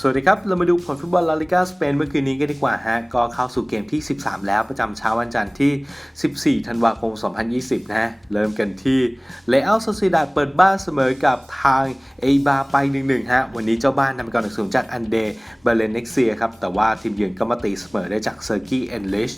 สวัสดีครับ เรามาดูผลฟุตบอลลาลิกาสเปนเมื่อคืนนี้กันดีกว่าฮะ ก็เข้าสู่เกมที่ 13 แล้วประจำเช้าวันจันทร์ที่ 14 ธันวาคม 2020 นะฮะ เริ่มกันที่เลอัลโซซิดาเปิดบ้านเสมอกับทางเอบาไป 1-1 ฮะ วันนี้เจ้าบ้านนำไปก่อนหนึ่งศูนย์จากอันเดเบเลนเน็กเซียครับ แต่ว่าทีมเยือนก็มาตีเสมอได้จากเซอร์กี้เอนลิช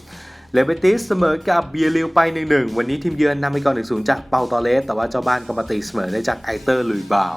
เลเบติสเสมอกับเบียริลไป 1-1 วันนี้ทีมเยือนนำไปก่อน1-0จากเปาตอเลสแต่ว่าเจ้าบ้านก็มาตีเสมอได้จากไอเตอร์ลุยบาว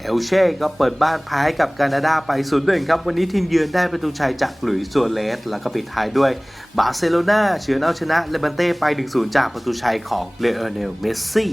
เอลเช่ก็เปิดบ้านแพ้ให้กับแคนาดาไป0ูนย์ครับ วันนี้ทีมเยือนได้ประตูชัยจากหลุยส์ซัวเรสแล้วก็ปิดท้ายด้วยบาร์เซโลนาเฉือนเอาชนะเลบันเต้ไป1-0จากประตูชัยของเลโอเนลเมสซี่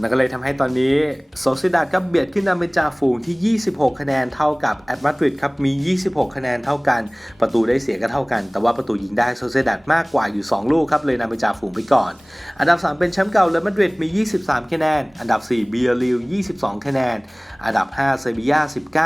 มันก็เลยทำให้ตอนนี้โซซิดาดก็เบียดขึ้นนำเป็นจ่าฝูงที่ 26 คะแนนเท่ากับแอตมาดริดครับมี 26 คะแนนเท่ากัน ประตูได้เสียก็เท่ากัน แต่ว่าประตูยิงได้โซซิดาดมากกว่าอยู่ 2 ลูกครับเลยนำเป็นจ่าฝูงไปก่อน อันดับ 3 เป็นแชมป์เก่าเรอัลมาดริดมี 23 คะแนน อันดับ 4 เบียริล 22 คะแนน อันดับ 5 เซบียา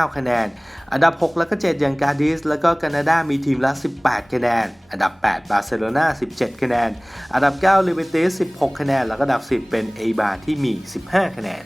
19 คะแนน อันดับ 6 แล้วก็ 7 อย่างกาดิส แล้วก็แคนาดามีทีมละ 18 คะแนน อันดับ 8 บาร์เซโลนา 17 คะแนน อันดับ 9 ลิเวเตส 16 คะแนน แล้วก็อันดับ 10 เป็นเอบาที่มี15 คะแนน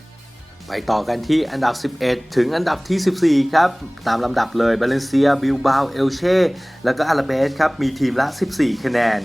ไปต่อกันที่อันดับ 11 ถึงอันดับที่ 14 ครับ ตามลำดับเลยบาเลนเซีย บิลบาเอลเช่ แล้วก็อาราเบสครับ มีทีมละ 14 คะแนน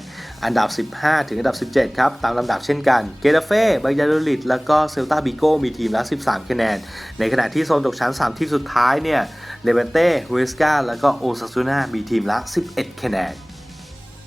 อันดับ 15 ถึงอันดับ 17 ครับ ตามลำดับเช่นกัน เกตาเฟ่บายาโดลิดแล้วก็เซลตาบิโกมีทีมละ 13 คะแนน ในขณะที่โซนตกชั้น 3 ทีมสุดท้ายเนี่ยเลเวนเต้ฮุเอสกาแล้วก็โอซาซูนามีทีมละ 11 คะแนน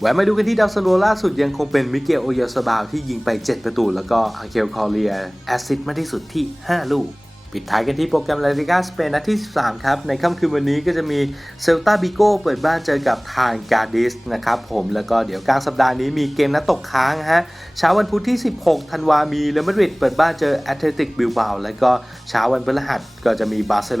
แหวนมาดูกันที่ดาวซันโวล่าสุดยังคงเป็นมิเกลโอยาสบาวที่ยิงไป 7 ประตู แล้วก็อังเคลคอเรียแอสซิสต์มากที่สุดที่ 5 ลูก ปิดท้ายกันที่โปรแกรมลาลิกาสเปนนัดที่ 13 ครับ ในค่ำคืนวันนี้ก็จะมีเซลตาบิโกเปิดบ้านเจอกับทางกาดิสนะครับผมแล้วก็เดี๋ยวกลางสัปดาห์นี้มีเกมนัดตกค้างฮะเช้าวันพุธที่ 16 ธันวามีเรอัลมาดริดเปิดบ้านเจอแอตเลติกบิลบาแล้วก็เช้าวันพฤหัสก็จะมีบาร์เซโ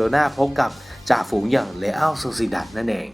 ลนาพบกับจ่าฝูงอย่างเลอัลโซซิดัดนั่นเอง